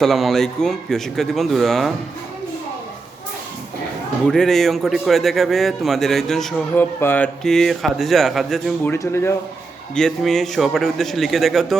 আসসালামু আলাইকুম, প্রিয় শিক্ষার্থী বন্ধুরা। বুড়ের এই অঙ্কটি করে দেখাবে তোমাদের একজন সহপাঠী খাদিজা। খাদিজা, তুমি বুড়ি চলে যাও। গিয়ে তুমি সহপাঠীর উদ্দেশ্যে লিখে দেখাও তো।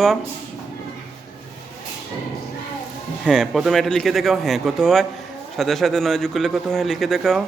হ্যাঁ প্রথমে এটা লিখে দেখাও। হ্যাঁ কত হয়? সাথে সাথে নয় যোগ করলে কত হয়? লিখে দেখাও।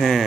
হ্যাঁ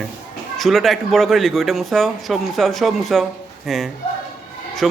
চুলাটা একটু বড় করে লিখো। এটা মুসাও সব মুসাও সব মুসাও হ্যাঁ।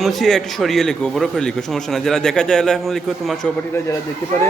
মুছিয়ে একটু সরিয়ে লিখো, বড় করে লিখো, সমস্যা না যারা দেখা যায় এখন লিখো, তোমার সহপাঠীরা যারা দেখতে পারে।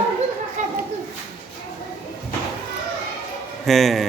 হ্যাঁ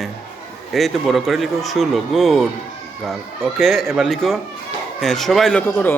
এই তো বড় করে লিখো, ষোলো, গুড গান ওকে, এবার লিখো। হ্যাঁ সবাই লক্ষ্য করো।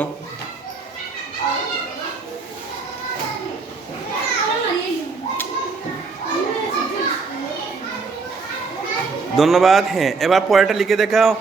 ধন্যবাদ হ্যাঁ এবার পরেরটা লিখে দেখাও।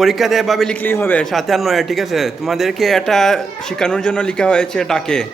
পরীক্ষাতে এভাবে লিখলেই হবে, সাথে আর নয়, ঠিক আছে? তোমাদেরকে এটা শেখানোর জন্য লেখা হয়েছে ডাকে,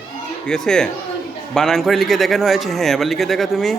ঠিক আছে? বানান করে লিখে দেখানো হয়েছে হ্যাঁ এবার লিখে দেখা তুমি।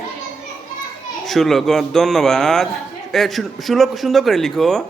গ- ধন্যবাদ। এ, সু- ষোলো সুন্দর করে লিখো।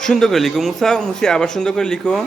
সুন্দর করে লিখো, মুসা, মুসি, আবার সুন্দর করে লিখো।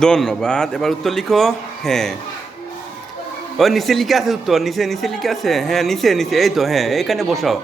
ধন্যবাদ, এবার উত্তর লিখো হ্যাঁ। ও, নিচে লিখে আছে উত্তর, নিচে নিচে লিখে আছে? হ্যাঁ নিচে নিচে, এই তো হ্যাঁ এখানে বসাও।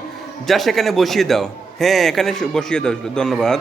যা সেখানে বসিয়ে দাও। হ্যাঁ এখানে বসিয়ে দাও, ধন্যবাদ।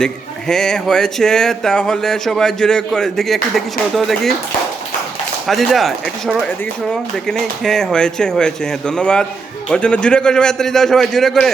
দেখ হ্যাঁ হয়েছে, তাহলে সবাই জোরে করে দেখি, একটু দেখি, সরো দেখি। হাজিজা একটু সরো, এদিকে সরো, দেখে নেই। হ্যাঁ হয়েছে হয়েছে হ্যাঁ ধন্যবাদ। ওর জন্য জোরে করে সবাই হাততালি দাও, সবাই জোরে করে।